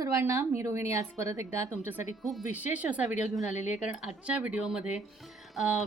सर्वांना मी रोहिणी आज परत एकदा तुमच्यासाठी खूप विशेष असा व्हिडिओ घेऊन आलेली आहे कारण आजच्या व्हिडिओमध्ये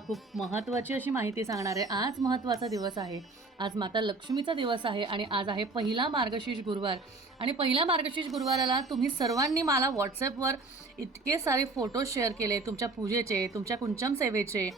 खूप महत्त्वाची अशी माहिती सांगणार आहे. आज महत्त्वाचा दिवस आहे. आज माता लक्ष्मीचा दिवस आहे आणि आज आहे पहिला मार्गशीर्ष गुरुवार. आणि पहिल्या मार्गशीर्ष गुरुवाराला तुम्ही सर्वांनी मला व्हॉट्सॲपवर इतके सारे फोटो शेअर केले तुमच्या पूजेचे तुमच्या कुंचम सेवेचे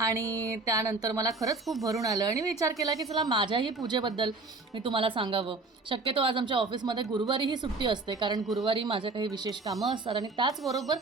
आणि त्यानंतर मला खरंच खूप भरून आलं. आणि विचार केला की चला माझ्याही पूजेबद्दल मी तुम्हाला सांगावं. शक्यतो आज आमच्या ऑफिसमध्ये गुरुवारीही सुट्टी असते कारण गुरुवारी माझ्या काही विशेष कामं असतात आणि त्याचबरोबर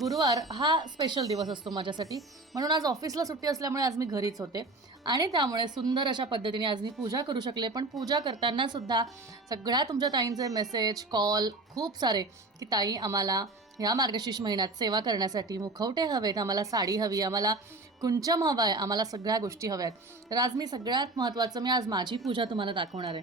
गुरुवार हा स्पेशल दिवस असतो माझ्यासाठी. म्हणून आज ऑफिसला सुट्टी असल्यामुळे आज मी घरीच होते. आणि त्यामुळे सुंदर अशा पद्धतीने आज मी पूजा करू शकले. पण पूजा करताना सुद्धा सगळ्या तुमच्या ताईंचे मेसेज कॉल खूप सारे की ताई आम्हाला ह्या मार्गशीर्ष महिन्यात सेवा करण्यासाठी मुखवटे हवेत. आम्हाला साडी हवी. आम्हाला कुंचम हवं आहे आम्हाला सगळ्या गोष्टी हव्या आहेत तर आज मी सगळ्यात महत्त्वाचं मी आज माझी पूजा तुम्हाला दाखवणार आहे.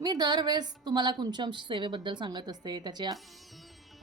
मी दरवेळेस तुम्हाला कुंचम सेवेबद्दल सांगत असते त्याच्या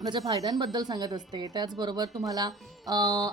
त्याच्या फायद्यांबद्दल सांगत असते त्याचबरोबर तुम्हाला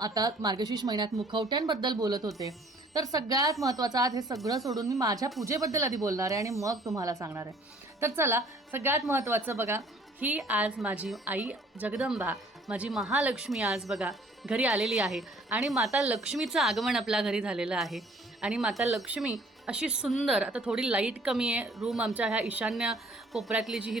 आता मार्गशीर्ष महिन्यात मुखवट्यांबद्दल बोलत होते. तर सगळ्यात महत्त्वाचं आज हे सगळं सोडून मी माझ्या पूजेबद्दल आधी बोलणार आहे आणि मग तुम्हाला सांगणार आहे. तर चला सगळ्यात महत्त्वाचं बघा ही आज माझी आई जगदंबा माझी महालक्ष्मी आज बघा घरी आलेली आहे. आणि माता लक्ष्मीचं आगमन आपल्या घरी झालेलं आहे. आणि माता लक्ष्मी अशी सुंदर आता थोडी लाइट कमी आहे. रूम आमच्या ह्या ईशान्य कोपऱ्यातली जी ही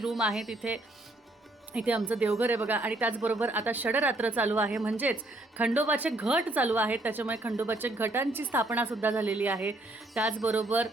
रूम आहे तिथे इथे आमचं देवघर आहे बघा. आणि त्याचबरोबर आता षडरात्र चालू आहे. म्हणजेच खंडोबाचे घट चालू आहेत त्याच्यामुळे खंडोबाच्या घटांची स्थापनासुद्धा झालेली आहे. त्याचबरोबर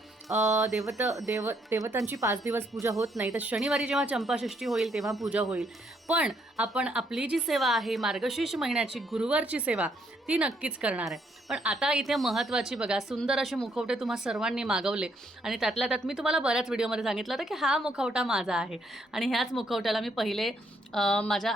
देवत देव देवतांची पाच दिवस पूजा होत नाही तर शनिवारी जेव्हा चंपाषष्ठी होईल तेव्हा पूजा होईल. पण आपण आपली जी सेवा आहे मार्गशीर्ष महिन्याची गुरुवारची सेवा ती नक्कीच करणार आहे. पण आता इथे महत्त्वाची बघा सुंदर असे मुखवटे तुम्हा सर्वांनी मागवले आणि त्यातल्या त्यात मी तुम्हाला बऱ्याच व्हिडिओमध्ये सांगितलं होतं की हा मुखवटा माझा आहे. आणि ह्याच मुखवट्याला मी पहिले माझ्या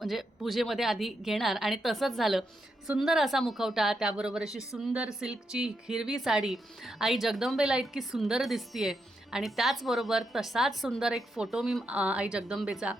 म्हणजे पूजेमध्ये आधी घेणार. आणि तसंच झालं. सुंदर असा मुखवटा त्याबरोबर अशी सुंदर सिल्कची हिरवी साडी. आई जगदंबेला इतकी सुंदर दिसतीये. आणि त्याचबरोबर तसाच सुंदर एक फोटो मी आई जगदंबेचा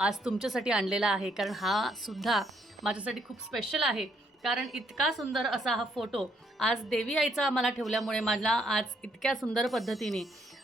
आज तुमच्यासाठी आणलेला आहे. कारण हा सुद्धा माझ्यासाठी खूप स्पेशल आहे. कारण इतका सुंदर असा हा फोटो आज देवी आईचा मला ठेवल्यामुळे मला आज इतक्या सुंदर पद्धतीने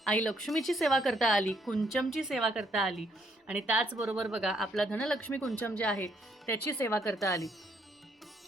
आई लक्ष्मीची सेवा करता आली कुंचमची सेवा करता आली. आणि त्याचबरोबर बघा आपला धनलक्ष्मी कुंचम जे आहे त्याची सेवा करता आली.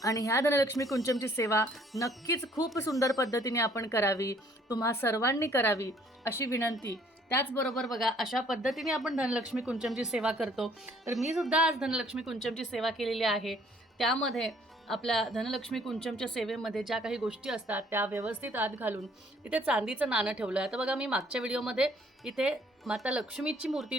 आणि ह्या धनलक्ष्मी कुंचमची सेवा नक्कीच खूप सुंदर पद्धतीने आपण करावी तुम्हा सर्वांनी करावी अशी विनंती. त्याचबरोबर बघा अशा पद्धतीने आपण धनलक्ष्मी कुंचमची सेवा करतो. तर मी सुद्धा आज धनलक्ष्मी कुंचमची सेवा केलेली आहे. त्यामध्ये आपल्या धनलक्ष्मी कुंचमच्या सेवेमध्ये ज्या काही गोष्टी असतात त्या व्यवस्थित आत घालून इथे चांदीचं नाणं ठेवलं आहे आता बघा मी मागच्या व्हिडिओमध्ये इथे माता लक्ष्मीची मूर्ती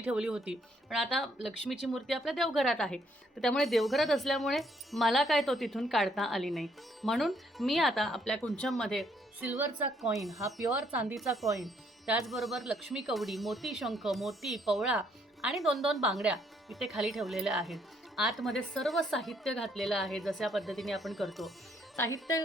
ठेवली होती. पण आता लक्ष्मीची मूर्ती आपल्या देवघरात आहे. तर त्यामुळे देवघरात असल्यामुळे मला काय तो तिथून काढता आली नाही. म्हणून मी आता आपल्या कुंचममध्ये सिल्वरचा कॉईन हा प्युअर चांदीचा कॉईन त्याचबरोबर लक्ष्मी कवडी मोती शंख मोती पवळा आणि दोन दोन बांगड्या इथे खाली ठेवलेल्या आहेत. आतमध्ये सर्व साहित्य घातलेलं आहे जशा पद्धतीने आपण करतो. साहित्य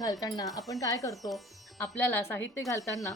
घालताना आपण काय करतो? आपल्याला साहित्य घालताना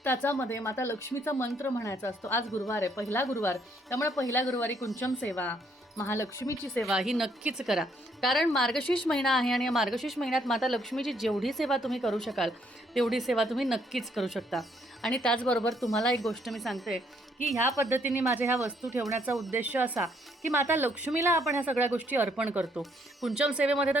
त्याच्यामध्ये माता लक्ष्मीचा मंत्र म्हणायचा असतो. आज गुरुवार आहे पहिला गुरुवार. त्यामुळे पहिल्या गुरुवारी कुंचम सेवा महालक्ष्मीची सेवा ही नक्कीच करा. कारण मार्गशीर्ष महिना आहे आणि या मार्गशीर्ष महिन्यात माता लक्ष्मीची जेवढी सेवा तुम्ही करू शकाल तेवढी सेवा तुम्ही नक्कीच करू शकता. आणि त्याचबरोबर तुम्हाला एक गोष्ट मी सांगते की ह्या पद्धतीने माझ्या ह्या वस्तू ठेवण्याचा उद्देश असा की माता लक्ष्मीला आपण ह्या सगळ्या गोष्टी अर्पण करतो. कुंचम सेवेमध्ये तर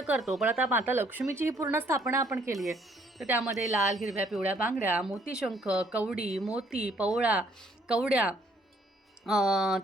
करतो पण आता माता लक्ष्मीची ही पूर्ण स्थापना आपण केली आहे. तर त्यामध्ये लाल हिरव्या पिवळ्या बांगड्या मोतीशंख कवडी मोती पवळा कवड्या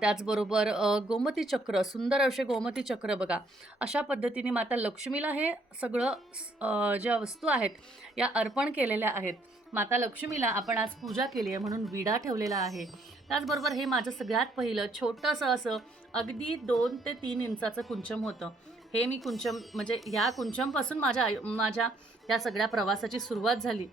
त्याचबरोबर गोमती चक्र सुंदर असे गोमती चक्र बघा. अशा पद्धतीने माता लक्ष्मीला हे सगळं ज्या वस्तू आहेत या अर्पण केलेल्या आहेत. माता लक्ष्मीला आपण आज पूजा केली आहे म्हणून विडा ठेवलेला आहे. त्याचबरोबर हे माझं सगळ्यात पहिलं छोटंसं असं अगदी दोन ते तीन इंचाचं कुंचम होतं. हे मी कुंचम म्हणजे ह्या कुंचमपासून माझ्या आयु माझ्या या सगळ्या प्रवासाची सुरुवात झाली.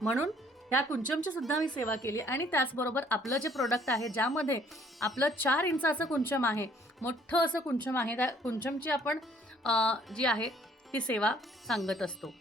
म्हणून ह्या कुंचमची सुद्धा मी सेवा केली आणि त्याचबरोबर आपलं जे प्रोडक्ट आहे ज्यामध्ये आपलं चार इंचाचं कुंचम आहे मोठं असं कुंचम आहे त्या कुंचमची आपण जी आहे ती सेवा सांगत असतो.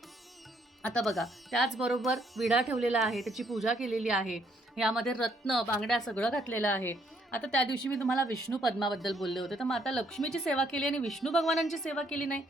आता बघा त्याचबरोबर विडा ठेवलेला आहे त्याची पूजा केलेली आहे यामध्ये रत्न बांगड्या सगळं घातलेलं आहे. आता त्या दिवशी मी तुम्हाला विष्णू पद्माबद्दल बोलले होते तर माता लक्ष्मीची सेवा केली आणि विष्णू भगवानांची सेवा केली नाही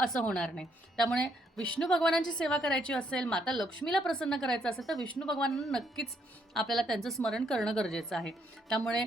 असं होणार नाही. त्यामुळे विष्णू भगवानांची सेवा करायची असेल माता लक्ष्मीला प्रसन्न करायचं असेल तर विष्णू भगवानांना नक्कीच आपल्याला त्यांचं स्मरण करणं गरजेचं आहे. त्यामुळे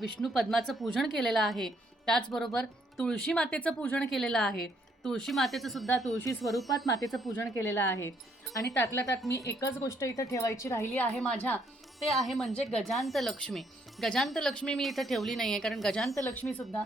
विष्णू पद्माचं पूजन केलेलं आहे त्याचबरोबर तुळशी मातेचं पूजन केलेलं आहे तुळशी मातेचं सुद्धा तुळशी स्वरूपात मातेचं पूजन केलेलं आहे. आणि त्यातल्या त्यात मी एकच गोष्ट इथं ठेवायची राहिली आहे माझ्या. ते आहे म्हणजे गजांत लक्ष्मी गजांत लक्ष्मी मी इथं ठेवली नाही आहे कारण गजांत लक्ष्मीसुद्धा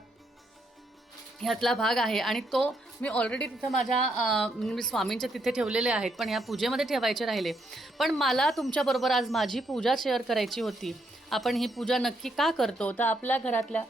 ह्यातला भाग आहे. आणि तो मी ऑलरेडी तिथं माझ्या मी स्वामींच्या तिथे ठेवलेले आहेत पण ह्या पूजेमध्ये ठेवायचे राहिले. पण मला तुमच्याबरोबर आज माझी पूजा शेअर करायची होती. आपण ही पूजा नक्की का करतो? तर आपल्या घरातल्या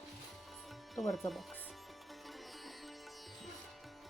तो वरचा बॉक्स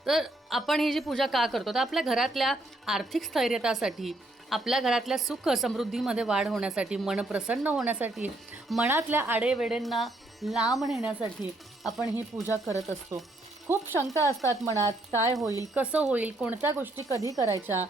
तर आपण ही जी पूजा का करतो तर आपल्या घरातल्या आर्थिक स्थैर्यतासाठी आपल्या घरातल्या सुख समृद्धीमध्ये वाढ होण्यासाठी मन प्रसन्न होण्यासाठी मनातल्या आडेवेडेंना लांब नेण्यासाठी आपण ही पूजा करत असतो. खूप शंका असतात मनात काय होईल कसं होईल कोणत्या गोष्टी कधी करायच्या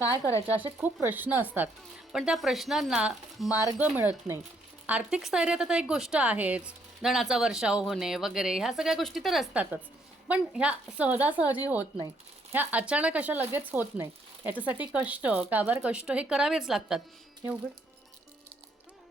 काय करायच्या असे खूप प्रश्न असतात. पण त्या प्रश्नांना मार्ग मिळत नाही. आर्थिक स्थैर्यता तर एक गोष्ट आहेच. धनाचा वर्षाव होणे वगैरे ह्या सगळ्या गोष्टी तर असतातच. पण ह्या सहजासहजी होत नाही. ह्या अचानक अशा लगेच होत नाही. याच्यासाठी कष्ट काबार कष्ट हे करावेच लागतात. हे उघड.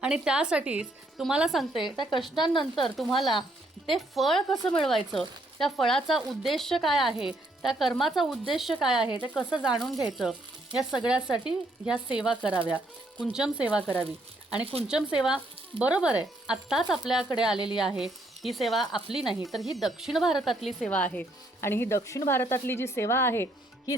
आणि त्यासाठीच तुम्हाला सांगते त्या कष्टांनंतर तुम्हाला ते फळ कसं मिळवायचं? त्या फळाचा उद्देश काय आहे? त्या कर्माचा उद्देश काय आहे? ते कसं जाणून घ्यायचं? या सगळ्यासाठी ह्या सेवा कराव्या. कुंचम सेवा करावी. आणि कुंचम सेवा बरोबर आहे. आत्ताच आपल्याकडे आलेली आहे. ही सेवा आपली नाही तर ही दक्षिण भारतातली सेवा आहे. आणि ही दक्षिण भारतातली जी सेवा आहे ही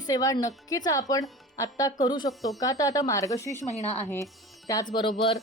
सेवा नक्कीच आपण आत्ता करू शकतो का? तर आता मार्गशीर्ष महिना आहे. त्याचबरोबर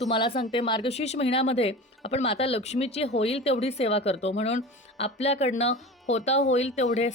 तुम्हाला सांगते मार्गशीर्ष महिन्यामध्ये आपण माता लक्ष्मीची होईल तेवढी सेवा करतो. म्हणून आपल्याकडनं होता होईल तेवढे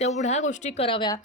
तेवढ्या गोष्टी कराव्या.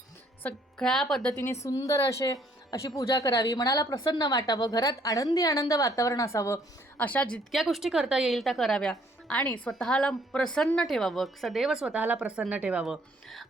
सगळ्या पद्धतीने सुंदर असे अशी पूजा करावी मनाला प्रसन्न वाटावं घरात आनंदी आनंद वातावरण असावं अशा जितक्या गोष्टी करता येईल त्या कराव्या. आणि स्वतःला प्रसन्न ठेवावं सदैव स्वतःला प्रसन्न ठेवावं.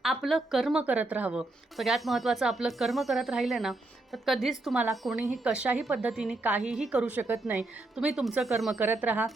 आपलं कर्म करत राहावं. सगळ्यात महत्त्वाचं आपलं कर्म करत राहिलं ना तर कधीच तुम्हाला कोणीही कशाही पद्धतीने काहीही करू शकत नाही. तुम्ही तुमचं कर्म करत राहा.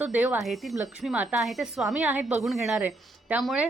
तो देव आहे ती लक्ष्मी माता आहे ते स्वामी आहेत बघून घेणारे. त्यामुळे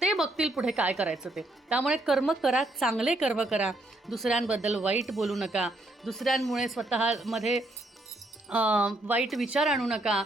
ते बघतील पुढे काय करायचं ते. त्यामुळे कर्म करा चांगले कर्म करा. दुसऱ्यांबद्दल वाईट बोलू नका. दुसऱ्यांमुळे स्वतःमध्ये वाईट विचार आणू नका.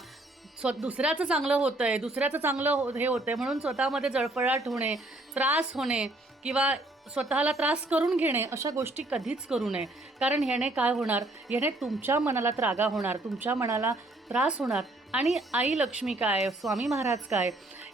स्व दुसऱ्याचं चांगलं होतं आहे दुसऱ्याचं चांगलं हो हे होतं आहे म्हणून स्वतःमध्ये जळफळाट होणे त्रास होणे किंवा स्वतःला त्रास करून घेणे अशा गोष्टी कधीच करू नये. कारण ह्याने काय होणार? ह्याने तुमच्या मनाला त्रागा होणार तुमच्या मनाला त्रास होणार. आणि आई लक्ष्मी काय? स्वामी महाराज काय?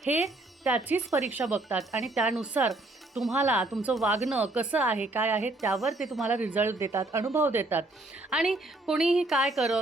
हे त्याचीच परीक्षा बघतात आणि त्यानुसार तुम्हाला तुमचं वागणं कसं आहे काय आहे त्यावर ते तुम्हाला रिझल्ट देतात अनुभव देतात. आणि कोणीही काय कर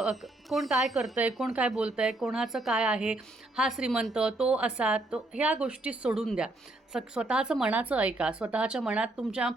कोण काय करतंय कोण काय बोलतंय कोणाचं काय आहे हा श्रीमंत तो असा तो ह्या गोष्टी सोडून द्या. स स्वतःचं मनाचं ऐका. स्वतःच्या मनात तुमच्या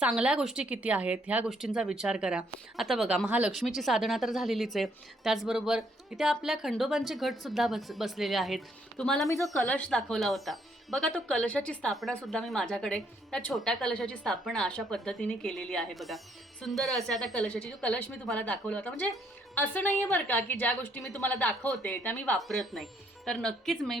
चांगल्या गोष्टी किती आहेत ह्या गोष्टींचा विचार करा. आता बघा महालक्ष्मीची साधना तर झालेलीच आहे. त्याचबरोबर इथे आपल्या खंडोबांचे घटसुद्धा बस बसलेले आहेत. तुम्हाला मी जो कलश दाखवला होता बघा तो कलशाची स्थापना सुद्धा मी माझ्याकडे त्या छोट्या कलशाची स्थापना अशा पद्धतीने केलेली आहे बघा. सुंदर अशा त्या कलशाची जो कलश मी तुम्हाला दाखवला होता म्हणजे असं नाही आहे बरं का की ज्या गोष्टी मी तुम्हाला दाखवते त्या मी वापरत नाही. तर नक्कीच मी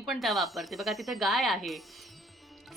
पण त्या वापरते. बघा तिथे गाय आहे.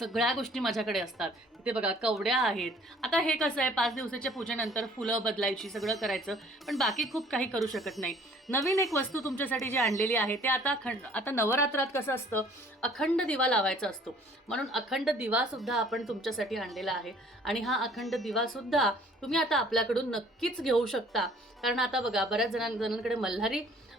सगळ्या गोष्टी माझ्याकडे असतात. ते बघा कवड्या आहेत. आता हे कसं आहे पाच दिवसाच्या पूजेनंतर फुलं बदलायची सगळं करायचं पण बाकी खूप काही करू शकत नाही. नवीन एक वस्तू तुमच्यासाठी जी आणलेली आहे ते आता खंड आता नवरात्रात कसं असतं अखंड दिवा लावायचा असतो. म्हणून अखंड दिवासुद्धा आपण तुमच्यासाठी आणलेला आहे. आणि हा अखंड दिवासुद्धा तुम्ही आता आपल्याकडून नक्कीच घेऊ शकता. कारण आता बघा बऱ्याच जणां जणांकडे मल्हारी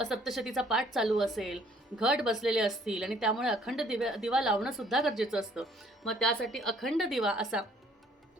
सप्तशतीचा पाठ चालू असेल घट बसलेले असतील आणि त्यामुळे अखंड दिव्या दिवा लावणं सुद्धा गरजेचं असतं. मग त्यासाठी अखंड दिवा असा.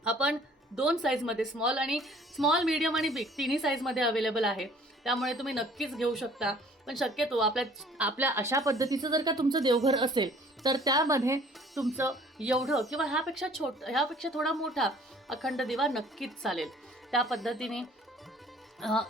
आपण दोन साईजमध्ये स्मॉल आणि स्मॉल मीडियम आणि बिग तिन्ही साईजमध्ये अवेलेबल आहे. त्यामुळे तुम्ही नक्कीच घेऊ शकता. पण शक्यतो आपल्या आपल्या अशा पद्धतीचं जर का तुमचं देवघर असेल तर त्यामध्ये तुमचं एवढं किंवा ह्यापेक्षा छोट ह्यापेक्षा थोडा मोठा अखंड दिवा नक्कीच चालेल. त्या पद्धतीने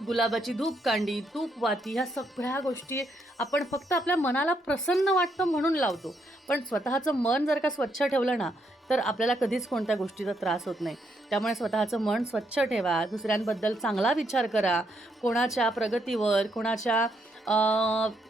गुलाबाची धूपकांडी तूप वाती ह्या सगळ्या गोष्टी आपण फक्त आपल्या मनाला प्रसन्न वाटतं म्हणून लावतो. पण स्वतःचं मन जर का स्वच्छ ठेवलं ना तर आपल्याला कधीच कोणत्या गोष्टीचा त्रास होत नाही. त्यामुळे स्वतःचं मन स्वच्छ ठेवा दुसऱ्यांबद्दल चांगला विचार करा. कोणाच्या प्रगतीवर कोणाच्या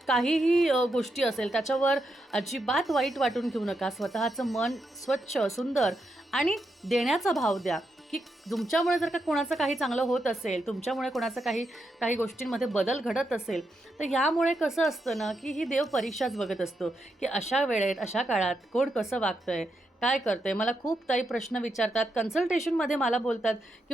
काहीही गोष्टी असेल त्याच्यावर अजिबात वाईट वाटून घेऊ नका. स्वतःचं मन स्वच्छ सुंदर आणि देण्याचा भाव द्या. की तुमच्यामुळे जर का कोणाचं काही चांगलं होत असेल तुमच्यामुळे कोणाचं काही काही गोष्टींमध्ये बदल घडत असेल तर ह्यामुळे कसं असतं ना की ही देव परीक्षाच बघत असतो की अशा वेळेत अशा काळात कोण कसं वागतंय काय करतंय? मला खूप काही प्रश्न विचारतात कन्सल्टेशनमध्ये मला बोलतात की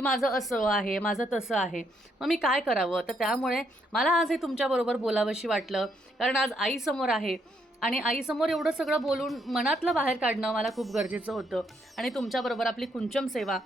माझं असं आहे माझं तसं आहे. मग मी काय करावं? तर त्यामुळे मला आज हे तुमच्याबरोबर बोलावंशी वाटलं कारण आज आईसमोर आहे आणि आईसमोर एवढं सगळं बोलून मनातलं बाहेर काढणं मला खूप गरजेचं होतं. आणि तुमच्याबरोबर आपली कुंचम सेवा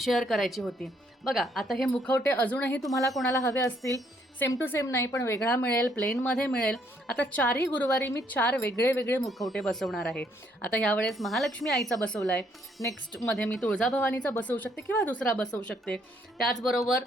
शेअर करायची होती. बघा आता हे मुखवटे अजूनही तुम्हाला कोणाला हवे असतील सेम टू सेम नाही पण वेगळा मिळेल प्लेनमध्ये मिळेल. आता चारही गुरुवारी मी चार वेगळे वेगळे मुखवटे बसवणार आहे. आता ह्यावेळेस महालक्ष्मी आईचा बसवला आहे नेक्स्टमध्ये मी तुळजाभवानीचा बसवू शकते किंवा दुसरा बसवू शकते. त्याचबरोबर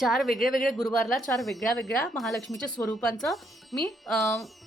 चार वेगळे वेगळे गुरुवारला चार वेगळ्या वेगळ्या महालक्ष्मीच्या स्वरूपांचं मी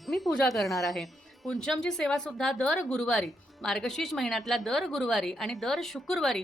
मी पूजा करणार आहे. कुंचमची सेवासुद्धा दर गुरुवारी मार्गशीर्ष महिन्यातल्या दर गुरुवारी आणि दर शुक्रवारी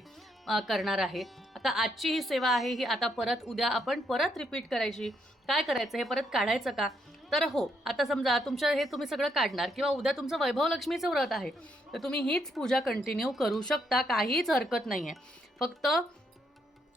करणार आहे. आता आजची ही सेवा आहे ही आता परत उद्या आपण परत रिपीट करायची. काय करायचं? हे परत काढायचं का? तर हो आता समजा तुमचं हे तुम्ही सगळं काढणार किंवा उद्या तुमचं वैभव लक्ष्मीचं व्रत आहे तर तुम्ही हीच पूजा कंटिन्यू करू शकता काहीच हरकत नाही आहे फक्त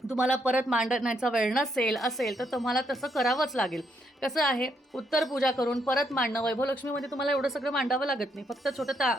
तुम्हाला परत मांडण्याचा वेळ नसेल असेल तर तुम्हाला तसं करावंच लागेल. कसं आहे? उत्तर पूजा करून परत मांडणं वैभवलक्ष्मीमध्ये तुम्हाला एवढं सगळं मांडावं लागत नाही. फक्त छोटं ता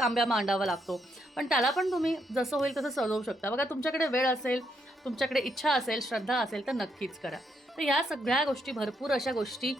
तांब्या मांडावा लागतो. पण त्याला पण तुम्ही जसं होईल तसं सजवू शकता. बघा तुमच्याकडे वेळ असेल तुमच्याकडे इच्छा असेल श्रद्धा असेल तर नक्कीच करा. तर या सगळ्या गोष्टी भरपूर अशा गोष्टी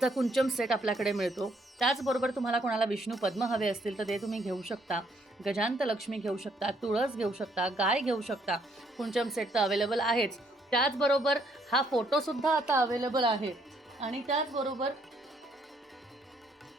चा कुंचम सेट आपल्याकडे मिळतो. त्याचबरोबर तुम्हाला कोणाला विष्णू पद्म हवे असतील तर ते तुम्ही घेऊ शकता. गजांत लक्ष्मी घेऊ शकता तुळस घेऊ शकता गाय घेऊ शकता. कुंचम सेट तर अवेलेबल आहेच. त्याचबरोबर हा फोटोसुद्धा आता अवेलेबल आहे. आणि त्याचबरोबर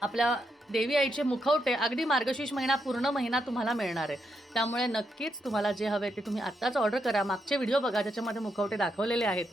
आपल्या देवी आईचे मुखवटे अगदी मार्गशीर्ष महिना पूर्ण महिना तुम्हाला मिळणार आहे. त्यामुळे नक्कीच तुम्हाला जे हवे ते तुम्ही आत्ताच ऑर्डर करा. मागचे व्हिडिओ बघा ज्याच्यामध्ये मुखवटे दाखवलेले आहेत.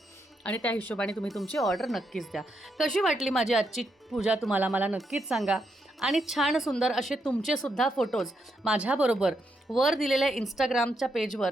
आणि त्या हिशोबाने तुम्ही तुमची ऑर्डर नक्कीच द्या. कशी वाटली माझी आजची पूजा तुम्हाला? मला नक्कीच सांगा. आणि छान सुंदर असे तुमचेसुद्धा फोटोज माझ्याबरोबर वर दिलेल्या इंस्टाग्रामच्या पेजवर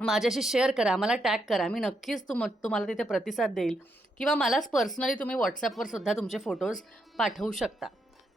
माझ्याशी शेअर करा. मला टॅग करा. मी नक्कीच तुम तुम्हाला तिथे प्रतिसाद देईल. किंवा मलाच पर्सनली तुम्ही व्हॉट्सॲपवर सुद्धा तुमचे फोटोज पाठवू शकता.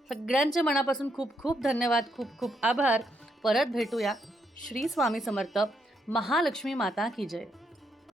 सगळ्यांचे मनापासून खूप खूप धन्यवाद खूप खूप आभार. परत भेटूया. श्री स्वामी समर्थ. महालक्ष्मी माता की जय.